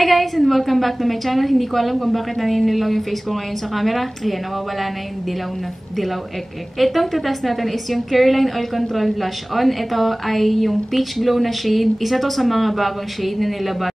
Hi guys and welcome back to my channel. Hindi ko alam kung bakit naninilaw yung face ko ngayon sa camera. Ayan, nawawala na yung dilaw na dilaw ek ek. Itong test natin is yung Careline Oil Control Blush On. Ito ay yung peach glow na shade. Isa to sa mga bagong shade na nilabas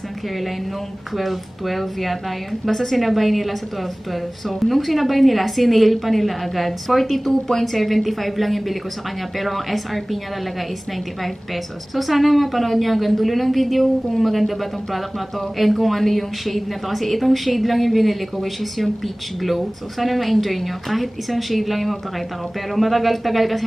ng Caroline nung 12-12 yata yun. Basta sinabay nila sa 12-12. So, nung sinabay nila, sinail pa nila agad. 42.75 lang yung bili ko sa kanya. Pero ang SRP niya talaga is 95 pesos. So, sana mapanood niya hanggang dulo ng video kung maganda ba tong product na to and kung ano yung shade na to. Kasi itong shade lang yung binili ko which is yung peach glow. So, sana ma-enjoy nyo. Kahit isang shade lang yung mapakita ko. Pero matagal-tagal kasi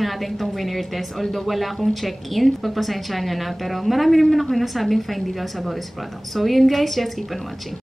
natin tong winner test. Although wala akong check-in, pagpasensya niya na. Pero marami naman ako nasabing fine details about this product. So, yun guys, just keep on watching.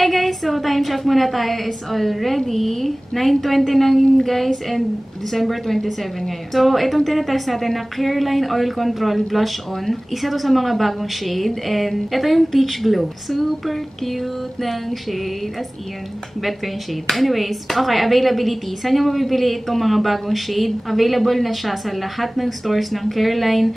Hi guys! So, time check muna tayo is already 9.29 guys and December 27 ngayon. So, itong tinetest natin na Careline Oil Control Blush On. Isa to sa mga bagong shade and ito yung Peach Glow. Super cute ng shade. As in, bet ko yung shade. Anyways, okay, availability. Saan nyo mabibili itong mga bagong shade? Available na siya sa lahat ng stores ng Careline,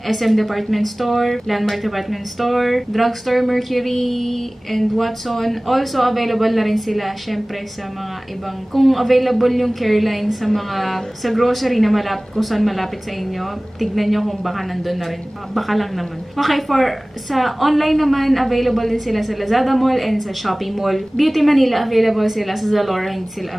SM Department Store, Landmark Department Store, Drugstore Mercury, and Watson. Also, available na rin sila, syempre, sa mga ibang, kung available yung Careline sa mga, sa grocery na malapit, kung saan malapit sa inyo, tignan nyo kung baka nandun na rin. Baka lang naman. Okay, for, sa online naman, available din sila sa Lazada Mall and sa Shopee Mall. Beauty Manila, available sila. Sa Zalora, hindi sila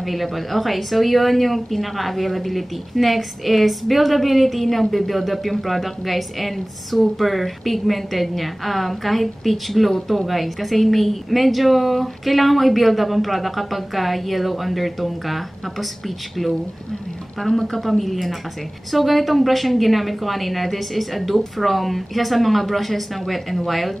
available. Okay, so yun yung pinaka-availability. Next is buildability, nag-build up yung product, guys, and super pigmented niya. Um, kahit peach glow to, guys. Kasi may, medyo, kailangan mo i-build up ang product kapag ka yellow undertone ka, tapos peach glow. Ano? Parang magkapamilya na kasi. So, ganitong brush yung ginamit ko kanina. This is a dupe from isa sa mga brushes ng Wet n Wild.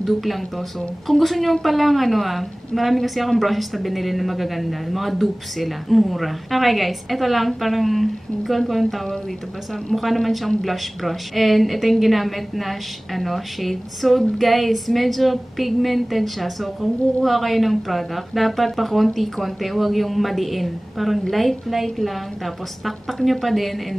Dupe lang to. So, kung gusto nyo palang ano ah, marami kasi akong brushes na binili na magaganda. Mga dupe sila. Mura. Okay guys, ito lang parang, gawin ko ang tawag dito. Basta mukha naman siyang blush brush. And ito yung ginamit na sh ano, shade. So, guys, medyo pigmented siya. So, kung kukuha kayo ng product, dapat pa konti-konti. Huwag yung madiin. Parang light-light lang. Tapos, tak takpak nyo pa din and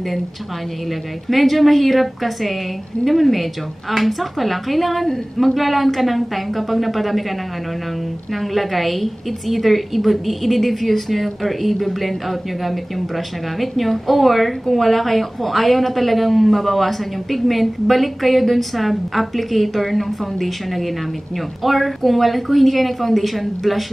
then tsaka niya ilagay. Medyo mahirap kasi, hindi naman medyo. Um, sakto lang. Kailangan maglalaan ka ng time kapag napadami ka ng ano, ng, ng lagay. It's either i-diffuse nyo or i-blend out nyo gamit yung brush na gamit nyo. Or, kung wala kayo, kung ayaw na talagang mabawasan yung pigment, balik kayo dun sa applicator ng foundation na ginamit nyo. Or, kung wala, kung hindi kayo nag-foundation, blush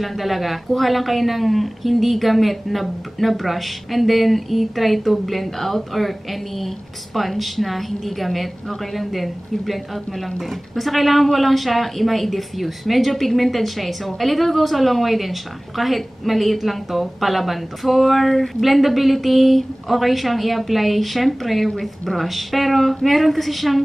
lang talaga, kuha lang kayo ng hindi gamit na, na brush and then i-try to blend out or any sponge na hindi gamit, okay lang din. I-blend out mo lang din. Basta kailangan mo lang siya i-diffuse. Medyo pigmented siya eh. So, a little goes a long way din siya. Kahit maliit lang to, palaban to. For blendability, okay siyang i-apply syempre with brush. Pero, meron kasi siyang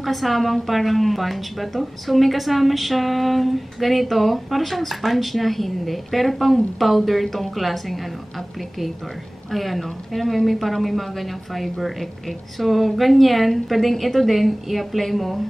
kasamang parang sponge ba to? So, may kasama siyang ganito. Parang siyang sponge na hindi. Pero pang powder tong klaseng ano, applicator. Ayan o. Pero may, may parang may mga ganyang fiber ek-ek. So, ganyan. Pwedeng ito din, i-apply mo.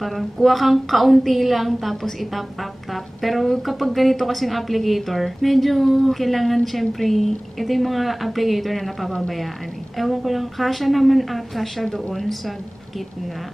Parang kuha kang kaunti lang, tapos itap, tap, tap. Pero kapag ganito kasing applicator, medyo kailangan syempre, ito yung mga applicator na napapabayaan eh. Ewan ko lang, kasha naman ata siya doon sa gitna.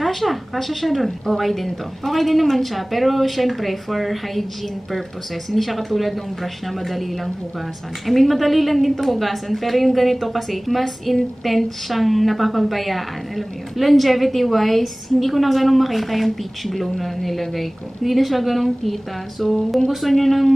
Kasha. Kasha siya dun. Okay din to. Okay din naman siya. Pero, syempre, for hygiene purposes, hindi siya katulad ng brush na madali lang hugasan. I mean, madali lang din to hugasan. Pero yung ganito kasi, mas intense siyang napapabayaan. Alam mo yun. Longevity-wise, hindi ko na ganong makita yung peach glow na nilagay ko. Hindi na siya ganong kita. So, kung gusto nyo ng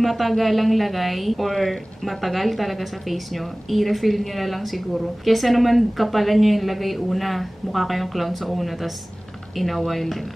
matagalang lagay or matagal talaga sa face nyo, i-refill nyo na lang siguro. Kesa naman kapalan nyo yung lagay una. Mukha kayong clown sa una, tas in a while na.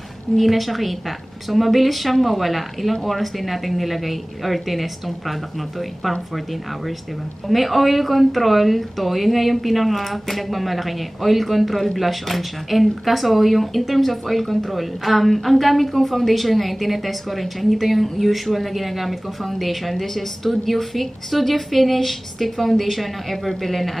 hindi na siya kita. So, mabilis siyang mawala. Ilang oras din natin nilagay or tinest tong product na to eh. Parang 14 hours, di ba? May oil control to. Yun nga yung pinaka, pinagmamalaki niya. Oil control blush on siya. And kaso, yung in terms of oil control, um, ang gamit kong foundation ngayon, tinetest ko rin siya. Hindi to yung usual na ginagamit kong foundation. This is Studio Fix. Studio Finish Stick Foundation ng Everbelen na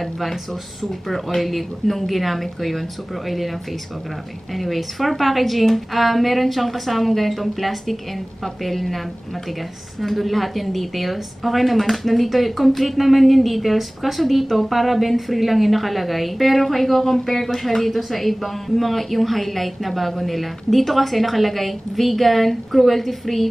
Advanced. So, super oily nung ginamit ko yun. Super oily ng face ko. Grabe. Anyways, for packaging, uh, meron siyang kasamang ganitong plastic and papel na matigas. Nandun lahat yung details. Okay naman. Nandito, complete naman yung details. Kaso dito, paraben free lang yung nakalagay. Pero kung i-compare ko siya dito sa ibang mga yung highlight na bago nila. Dito kasi nakalagay vegan, cruelty free,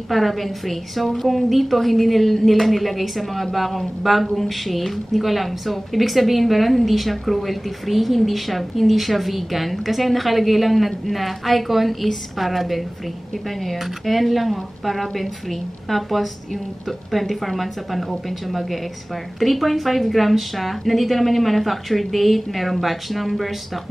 paraben free. So, kung dito hindi nila nilagay sa mga bagong bagong shade, hindi ko alam. So, ibig sabihin ba nun, hindi siya cruelty free, hindi siya hindi siya vegan. Kasi ang nakalagay lang na, na icon is paraben free. Kita niyo yun? Ayan lang oh, paraben free. Tapos, yung 24 months sa pan-open siya mag-expire. 3.5 grams siya. Nandito naman yung manufacture date, merong batch number, stock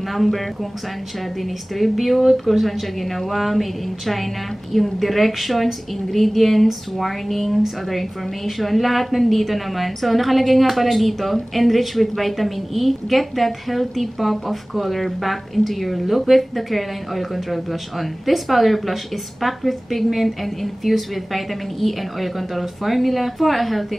number, kung saan siya dinistribute, kung saan siya ginawa, made in China, yung directions, ingredients, warnings, other information, lahat nandito naman. So, nakalagay nga pala dito, enriched with vitamin E, get that healthy pop of color back into your look with the Caroline Oil Control Blush on. This powder blush is packed with pigment and infused with vitamin E and oil control formula for a healthy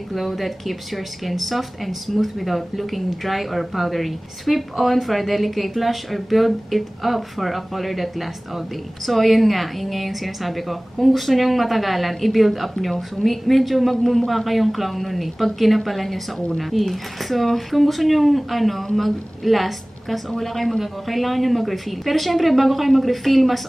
glow that keeps your skin soft and smooth without looking dry or powdery. Sweep on for a delicate blush or build it up for a color that lasts all day. So, yun nga. Yun nga yung sinasabi ko. Kung gusto nyong matagalan, i-build up nyo. So, me medyo magmumukha kayong clown nun eh. Pag kinapalan nyo sa una. Eh. So, kung gusto nyong ano, mag-last, Kaso wala kayong magagawa. Kailangan nyo mag-refill. Pero syempre, bago kayo mag-refill, mas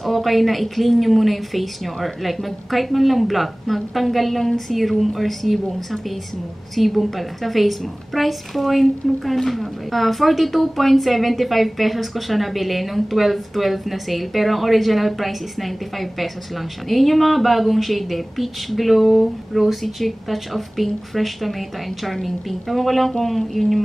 okay na i-clean nyo muna yung face nyo. Or like, mag, kahit man lang blot, magtanggal lang serum or sebum sa face mo. Sebum pala. Sa face mo. Price point, magkano nga ba? Uh, 42.75 pesos ko siya nabili nung 12-12 na sale. Pero ang original price is 95 pesos lang siya. Yun yung mga bagong shade eh. Peach Glow, Rosy Chick, Touch of Pink, Fresh Tomato, and Charming Pink. Tama ko lang kung yun yung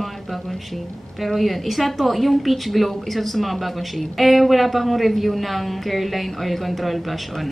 mga bagong shade. Pero yun, isa to, yung Peach Glow, isa to sa mga bagong shade. Eh, wala pa akong review ng Careline Oil Control Blush On.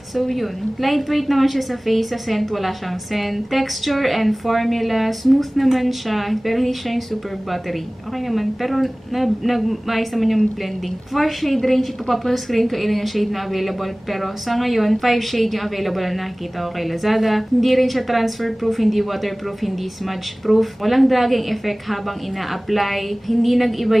So, yun. Lightweight naman siya sa face. Sa scent, wala siyang scent. Texture and formula, smooth naman siya. Pero hindi siya yung super buttery. Okay naman. Pero, nag-maayos naman yung blending. For shade range, ipapapal screen ko ilan yung shade na available. Pero, sa ngayon, 5 shade yung available na nakikita ko kay Lazada. Hindi rin siya transfer proof, hindi waterproof, hindi smudge proof. Walang dragging effect habang ina-apply. Hindi nag-iba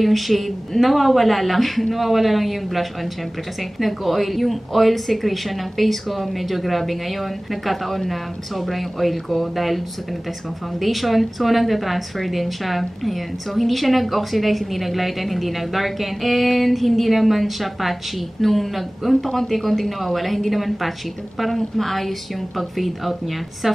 yung shade. Nawawala lang. Nawawala lang yung blush on, syempre. Kasi, nag-oil. Yung oil secretion ng face face ko medyo grabe ngayon. Nagkataon na sobra yung oil ko dahil sa tinatest kong foundation. So, nagta-transfer din siya. Ayan. So, hindi siya nag-oxidize, hindi nag-lighten, hindi nag-darken, and hindi naman siya patchy. Nung nag, yung pa konti-konting nawawala, hindi naman patchy. Parang maayos yung pag-fade out niya sa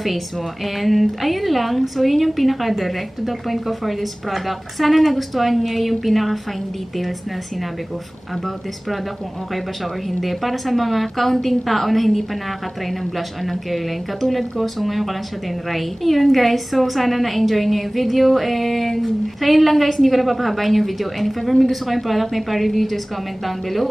face mo. And, ayun lang. So, yun yung pinaka-direct to the point ko for this product. Sana nagustuhan niya yung pinaka-fine details na sinabi ko about this product, kung okay ba siya or hindi. Para sa mga counting tao na hindi hindi pa nakaka-try ng blush on ng Careline. Katulad ko, so ngayon ko lang siya tinry. Ayun guys, so sana na-enjoy niyo yung video and sa yun lang guys, hindi ko na papahabain yung video. And if ever may gusto ko yung product na ipa-review, just comment down below.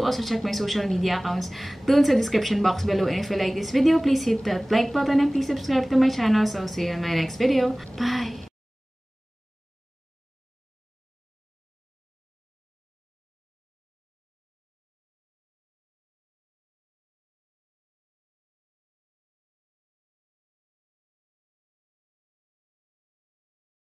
Also check my social media accounts dun sa description box below. And if you like this video, please hit that like button and please subscribe to my channel. So see you in my next video. Bye!